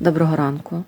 Доброго ранку.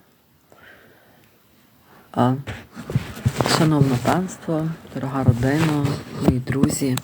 Шановне панство, дорога родина, мої друзі.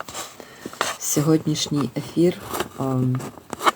Сьогоднішній ефір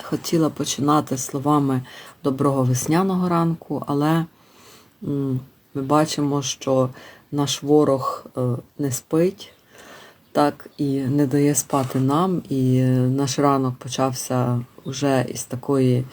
хотіла починати словами доброго весняного ранку, але ми бачимо, що наш ворог е, не спить, так і не дає спати нам. І наш ранок почався вже із такої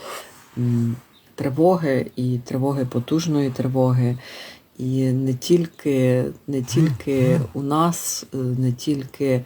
тривоги, і тривоги потужної тривоги. І не тільки, не тільки у нас, е, не тільки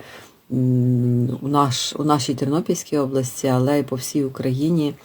у, наш, у нашій Тернопільській області, але й по всій Україні.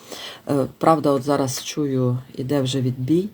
Е, Правда, от зараз чую, іде вже відбій,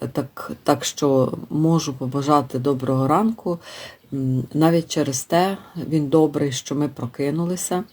е, так, так що можу побажати доброго ранку. Навіть через те він добрий, що ми прокинулися,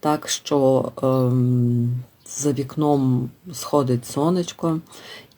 так що ем, за вікном сходить сонечко,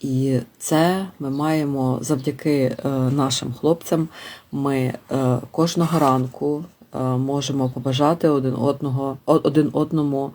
і це ми маємо завдяки е, нашим хлопцям. Ми е, кожного ранку е, можемо побажати один одного один одному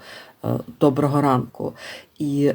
доброго ранку. І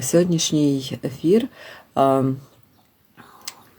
сьогоднішній ефір.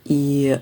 і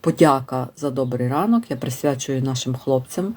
подяка за добрий ранок я присвячую нашим хлопцям.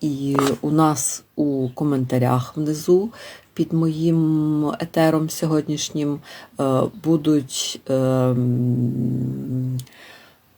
І у нас у коментарях внизу під моїм етером сьогоднішнім е, будуть е,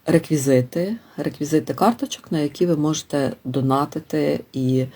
реквізити, реквізити карточок, на які ви можете донатити і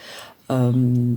ем,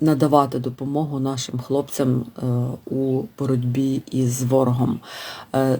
надавати допомогу нашим хлопцям е, у боротьбі із ворогом. Е,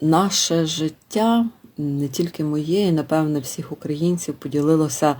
наше життя, не тільки моє, і напевне всіх українців, поділилося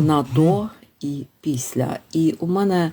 на до і після. І у мене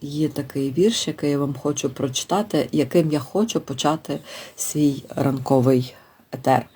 є такий вірш, який я вам хочу прочитати, яким я хочу почати свій ранковий етер.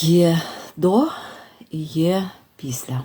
Є до і є після.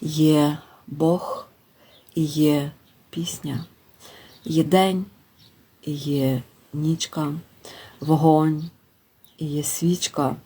Є Бог і є пісня. Є день і є нічка, вогонь і є свічка,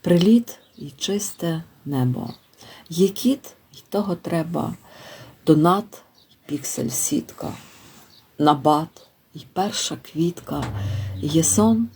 приліт і чисте небо. Є кіт, і того треба, донат і піксель сітка, набат і перша квітка, є сон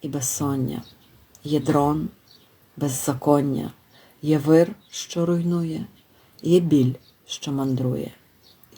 і безсоння, є дрон, беззаконня, є вир, що руйнує, є біль, що мандрує.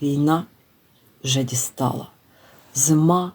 Війна вже дістала, зима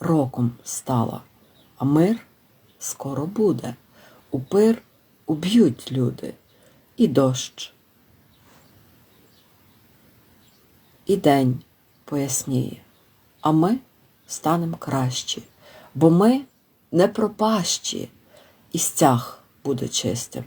роком стала, а мир скоро буде. У пир уб'ють люди, і дощ, і день поясніє, а ми станемо кращі, бо ми не пропащі, і стяг буде чистим,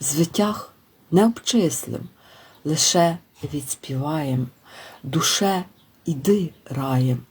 звитяг не обчислим, лише відспіваєм, душе іди раєм,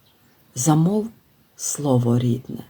замов слово рідне,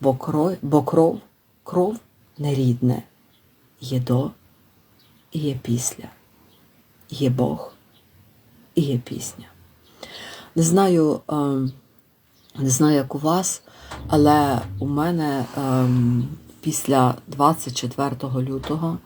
бо кров, бо кров, кров не рідне, є до і є після, є Бог і є пісня. Не знаю, ем, не знаю, як у вас, але у мене ем, після 24 лютого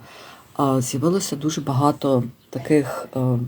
е, з'явилося дуже багато таких е,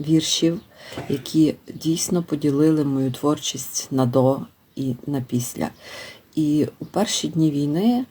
віршів, які дійсно поділили мою творчість на до і на після. І у перші дні війни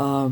е,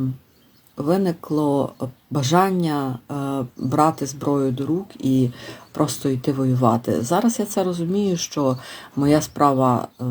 виникло бажання е, брати зброю до рук і просто йти воювати. Зараз я це розумію, що моя справа е,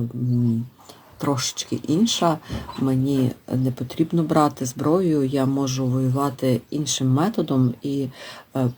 трошечки інша. Мені не потрібно брати зброю, я можу воювати іншим методом. І е,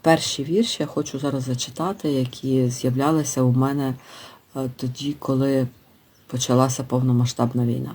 перші вірші я хочу зараз зачитати, які з'являлися у мене е, тоді, коли почалася повномасштабна війна.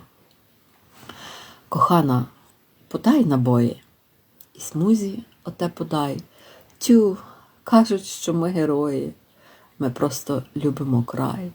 Кохана, подай набої, і смузі оте подай. Тю, кажуть, що ми герої. Ми просто любимо край,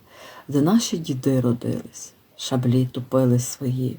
де наші діди родились, шаблі тупили свої.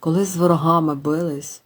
Коли з ворогами бились,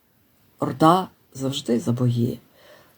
орда завжди за бої.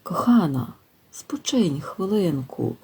Кохана, спочинь хвилинку,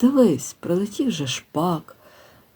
дивись, прилетів же шпак,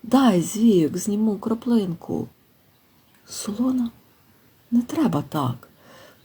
дай звійок, зніму краплинку. Солона, не треба так.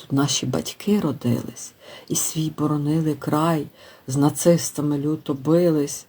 Тут наші батьки родились і свій боронили край, з нацистами люто бились.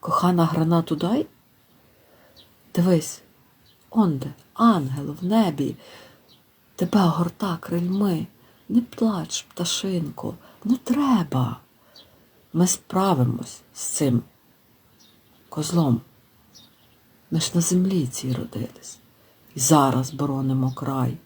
Кохана гранату дай? Дивись, онде, ангел в небі, тебе огорта крильми. Не плач, пташинко, не треба. Ми справимось з цим козлом. Ми ж на землі цій родились. І зараз боронимо край,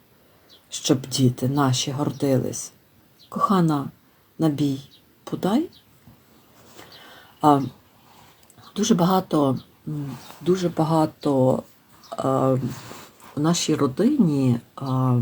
щоб діти наші гордились. Кохана, набій, подай. А, дуже багато, дуже багато а, у нашій родині а,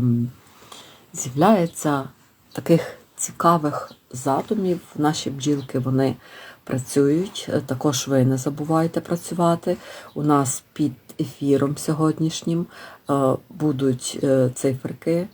з'являється таких цікавих задумів. Наші бджілки вони працюють. Також ви не забувайте працювати. У нас під ефіром сьогоднішнім е, будуть е, циферки,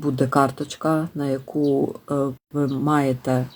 буде карточка, на яку е, ви маєте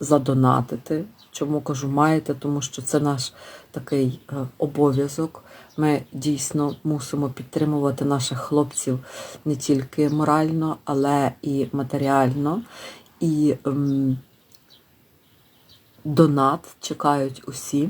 задонатити. Чому кажу маєте? Тому що це наш такий е, обов'язок. Ми дійсно мусимо підтримувати наших хлопців не тільки морально, але і матеріально. І ем, донат чекають усі.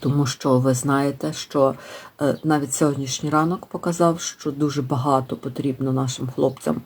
Тому що ви знаєте, що е, навіть сьогоднішній ранок показав, що дуже багато потрібно нашим хлопцям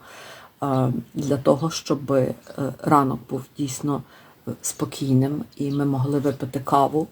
е, для того, щоб е, ранок був дійсно спокійним, і ми могли випити каву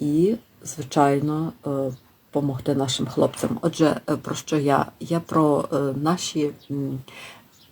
і, звичайно, допомогти нашим хлопцям. Отже, про що я? Я про наші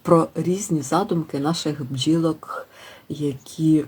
про різні задумки наших бджілок, які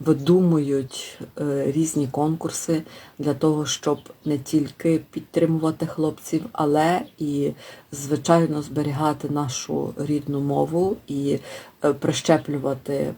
видумують е, різні конкурси для того, щоб не тільки підтримувати хлопців, але і, звичайно, зберігати нашу рідну мову і е, прищеплювати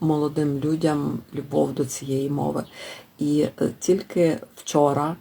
молодим людям любов до цієї мови. І е, тільки вчора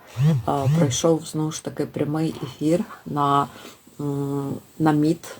пройшов знову ж таки прямий ефір на, на МІД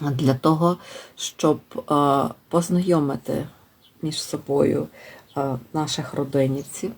для того, щоб познайомити між собою е, наших родинівців.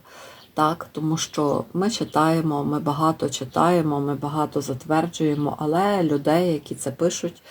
Так, тому що ми читаємо, ми багато читаємо, ми багато затверджуємо, але людей, які це пишуть,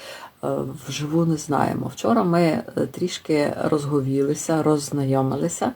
е, вживу не знаємо. Вчора ми е, трішки розговілися, роззнайомилися,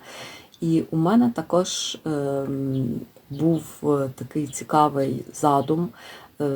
і у мене також ем, був такий цікавий задум,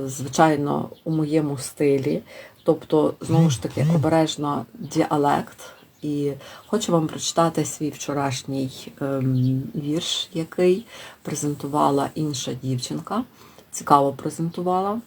звичайно, у моєму стилі. Тобто, знову ж таки, обережно діалект. І хочу вам прочитати свій вчорашній ем, вірш, який презентувала інша дівчинка. Цікаво презентувала,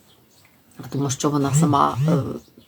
тому що вона сама е,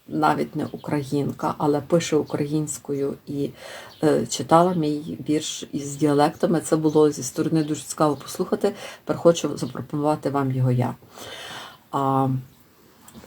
навіть не українка, але пише українською і е, читала мій вірш із діалектами. Це було зі сторони дуже цікаво послухати. Тепер хочу запропонувати вам його я. А,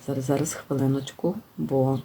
зараз, зараз хвилиночку, бо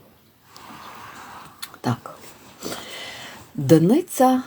так. Дениця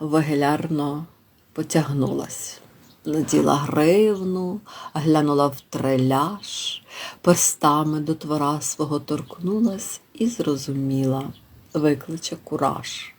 вигилярно потягнулась, наділа гривну, глянула в треляж, перстами до твора свого торкнулась і зрозуміла, викличе кураж.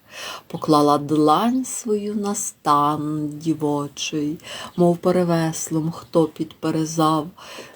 Поклала длань свою на стан дівочий, мов перевеслом, хто підперезав,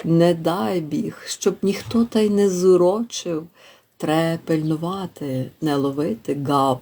не дай біг, щоб ніхто та й не зурочив, тре пильнувати, не ловити гав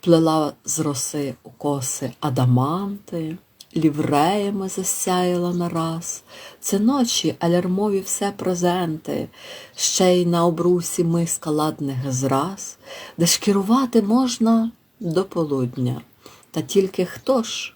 вплела з роси у коси адаманти, лівреями засяяла нараз. Це ночі алярмові все презенти, ще й на обрусі миска ладних зраз, де шкірувати можна до полудня. Та тільки хто ж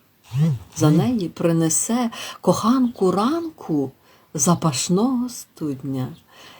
за неї принесе коханку ранку запашного студня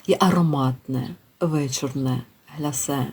і ароматне, вечорне глясе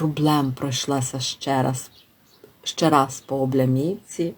рублем пройшлася ще раз, ще раз по облямівці.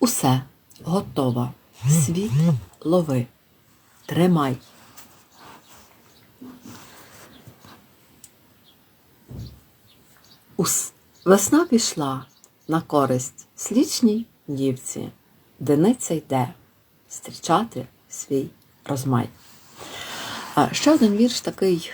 Усе готово. Світ лови. Тримай. Ус... Весна пішла на користь слічній дівці. Дениця йде зустрічати свій розмай. Ще один вірш такий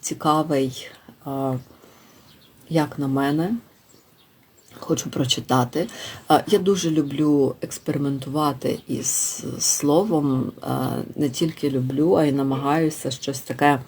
цікавий, а, як на мене, хочу прочитати. Я дуже люблю експериментувати із словом. Не тільки люблю, а й намагаюся щось таке.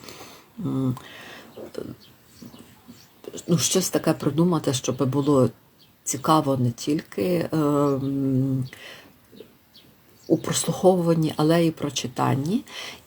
Ну, щось таке придумати, щоб було цікаво не тільки ем, у прослуховуванні, але і прочитанні.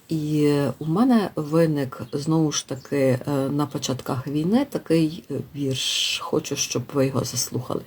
І у мене виник знову ж таки е, на початках війни такий е, вірш. Хочу, щоб ви його заслухали.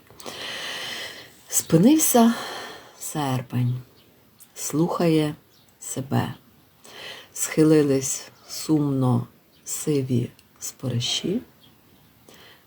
Спинився серпень, слухає себе, схилились сумно сиві спориші,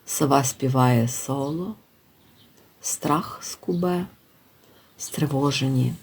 сова співає соло, страх скубе, стривожені,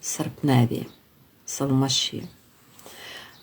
серпневі салмаші.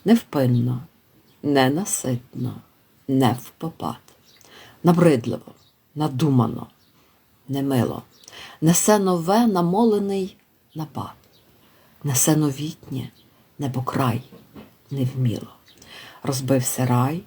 Невпинно, ненаситно, не впопад, набридливо, надумано, немило, несе нове намолений напад, несе новітнє небокрай невміло. Розбився рай,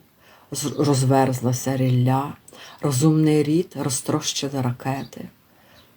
розверзлася рілля, розумний рід розтрощили ракети,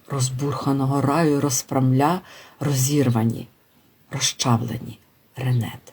розбурханого раю розпрамля розірвані, розчавлені ренети.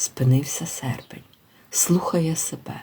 Спинився серпень, слухає себе.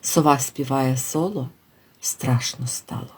Сова співає соло, страшно стало.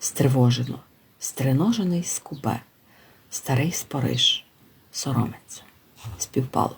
Стривожено, стриножений скубе, старий спориш, соромиться, співпало.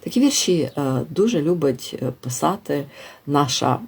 Такі вірші е, дуже любить е, писати наша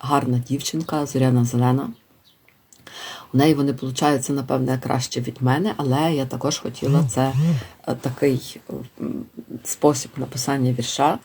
гарна дівчинка Зоряна Зелена. У неї вони получаються, напевне, краще від мене, але я також хотіла це е, такий спосіб написання вірша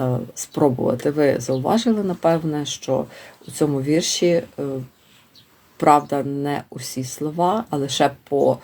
е, спробувати. Ви зауважили, напевне, що у цьому вірші, е, правда, не усі слова, а лише по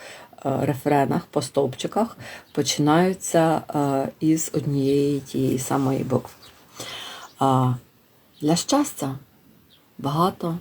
рефренах, по стовпчиках починаються із однієї тієї самої букви. Для щастя багато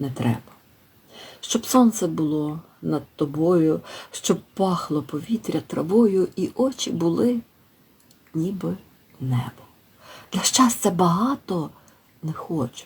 не треба щоб сонце було над тобою, щоб пахло повітря травою, і очі були, ніби небо. Для щастя багато не хочу.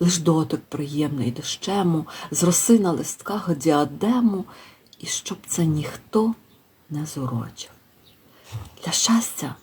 Лиш дотик приємний дощему, з роси на листках діадему, і щоб це ніхто не зорочив. Для щастя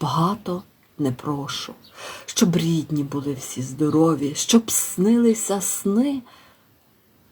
багато не прошу, щоб рідні були всі здорові, щоб снилися сни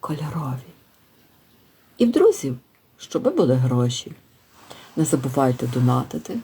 кольорові. І в друзів, щоби були гроші. Не забувайте донатити,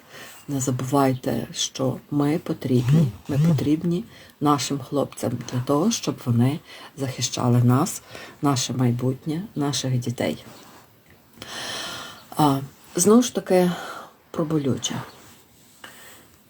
не забувайте, що ми потрібні. Ми потрібні нашим хлопцям для того, щоб вони захищали нас, наше майбутнє, наших дітей. А, знову ж таки, про болюче.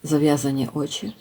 Зав'язані очі,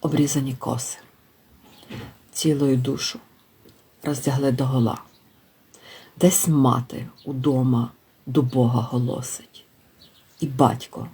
обрізані коси цілою душу роздягли догола. Десь мати удома до Бога голосить, і батько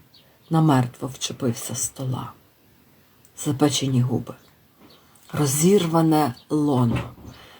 намертво вчепився стола, запечені губи, розірване лоно,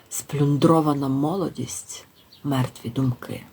сплюндрована молодість, мертві думки.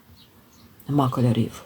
Нема кольорів,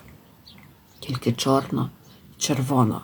тільки чорно, червоно,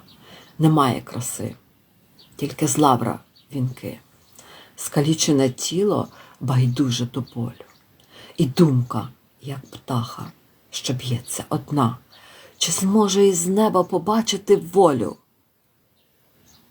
немає краси, тільки з лавра вінки скалічене тіло байдуже до болю. І думка, як птаха, що б'ється одна, чи зможе із неба побачити волю?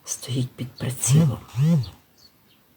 Стоїть під прицілом,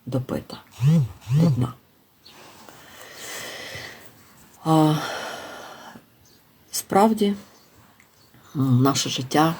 допита до дна. А, справді, наше життя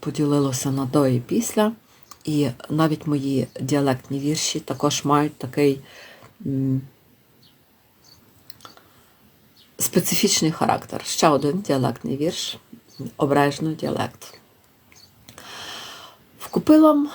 поділилося на до і після. І навіть мої діалектні вірші також мають такий специфічний характер. Ще один діалектний вірш, обережно діалект. Вкупила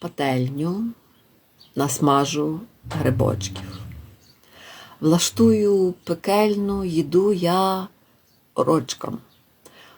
пательню, насмажу грибочків. Влаштую пекельну їду я рочкам.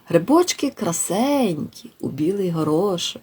Грибочки красенькі, у білий горошок.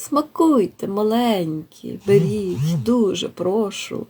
Смакуйте, маленькі, беріть, дуже прошу.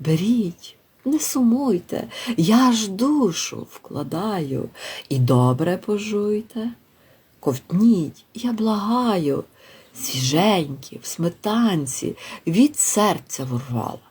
Беріть, не сумуйте, я ж душу вкладаю і добре пожуйте. Ковтніть, я благаю, свіженькі, в сметанці, від серця ворвала.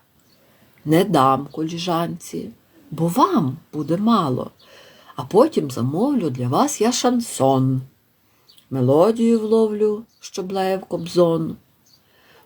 Не дам коліжанці, бо вам буде мало, а потім замовлю для вас я шансон. Мелодію вловлю, що блеєв кобзон.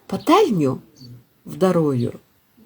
Пательню вдарую,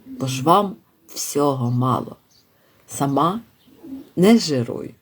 бо ж вам всього мало. Сама не жируй,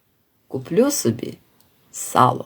куплю собі сало.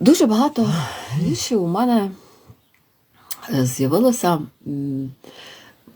Дуже багато віршів у мене е, з'явилося.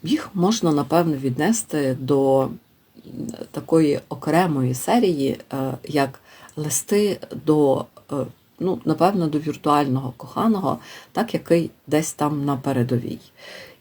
Їх можна, напевно, віднести до такої окремої серії, е, як листи до, ну, напевно, до віртуального коханого, так який десь там на передовій.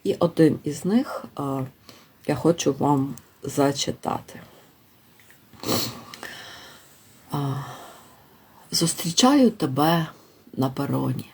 І один із них е, я хочу вам зачитати. Зустрічаю тебе на пероні.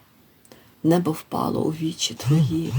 Небо впало у вічі твої,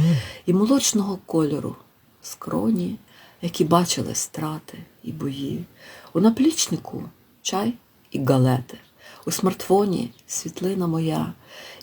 і молочного кольору скроні, які бачили страти і бої. У наплічнику чай і галети, у смартфоні світлина моя,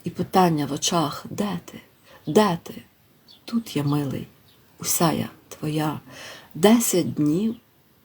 і питання в очах: де ти? Де ти? Тут я милий, уся я твоя. Десять днів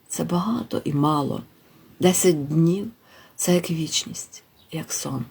це багато і мало. Десять днів це як вічність, як сон.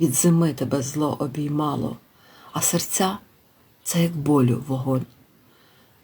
Від зими тебе зло обіймало, а серця це як болю вогонь.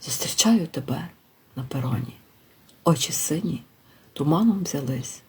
Зустрічаю тебе на пероні. Очі сині туманом взялись,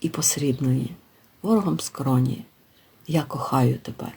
і посрібної, ворогом скроні. Я кохаю тебе,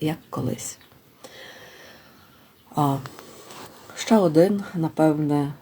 як колись. А, ще один, напевне,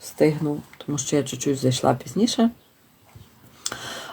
встигну, тому що я чуть-чуть зайшла пізніше.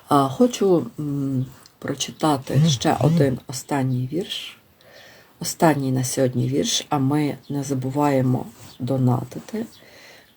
А, хочу м, прочитати ще один останній вірш. Останній на сьогодні вірш, а ми не забуваємо донатити.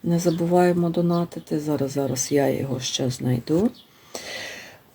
Не забуваємо донатити. Зараз, зараз я його ще знайду.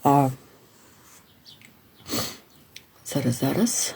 А, зараз, зараз.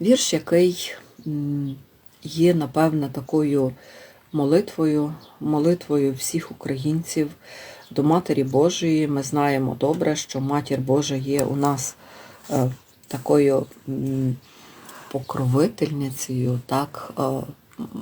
Вірш, який є, напевне, такою молитвою, молитвою всіх українців до Матері Божої. Ми знаємо добре, що Матір Божа є у нас е, такою покровительницею, так, е,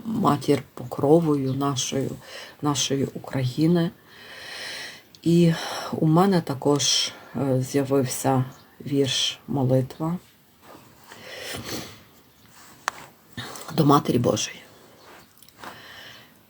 матір покровою нашою, нашої України. І у мене також з'явився вірш молитва до Матері Божої.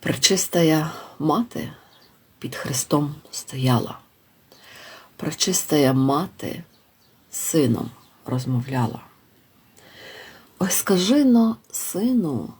Пречистая мати під Христом стояла. Пречистая мати з сином розмовляла. Ой, скажи но, сину,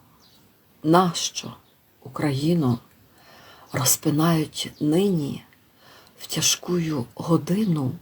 нащо Україну розпинають нині в тяжкую годину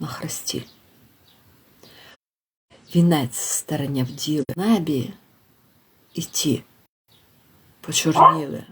на хресті? Вінець вділи в небі, і ті почорніли.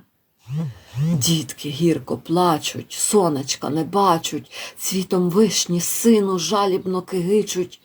Дітки гірко плачуть, сонечка не бачуть, цвітом вишні сину жалібно кигичуть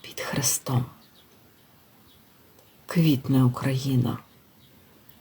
під хрестом. Квітне Україна,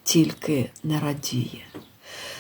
тільки не радіє.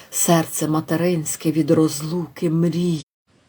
Серце материнське від розлуки мріє,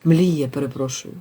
мліє, перепрошую,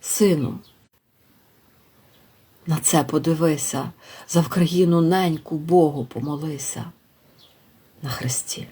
сину. На це подивися, за Вкраїну неньку Богу помолися на хресті.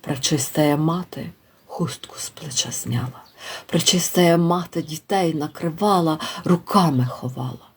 Пречистая мати хустку з плеча зняла, пречистая мати дітей накривала, руками ховала,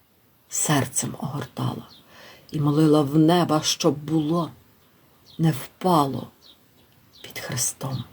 серцем огортала і молила в неба, щоб було, не впало під хрестом.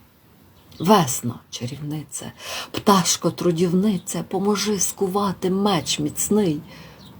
Весно, чарівнице, пташко трудівнице, поможи скувати меч міцний,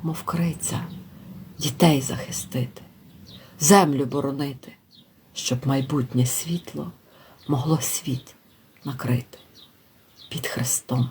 мов криця, дітей захистити, землю боронити, щоб майбутнє світло могло світ накрити під хрестом.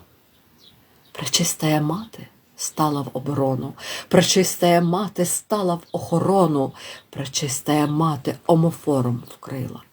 Пречистая мати стала в оборону, пречистая мати стала в охорону, пречистая мати омофором вкрила,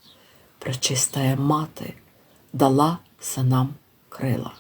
пречистая мати дала синам крила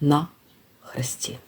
на хресті.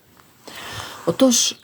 Отож,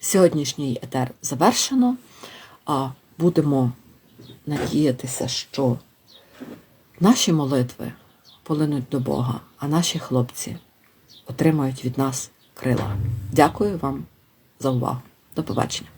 сьогоднішній етер завершено. Будемо надіятися, що наші молитви полинуть до Бога, а наші хлопці отримають від нас крила. Дякую вам за увагу. До побачення.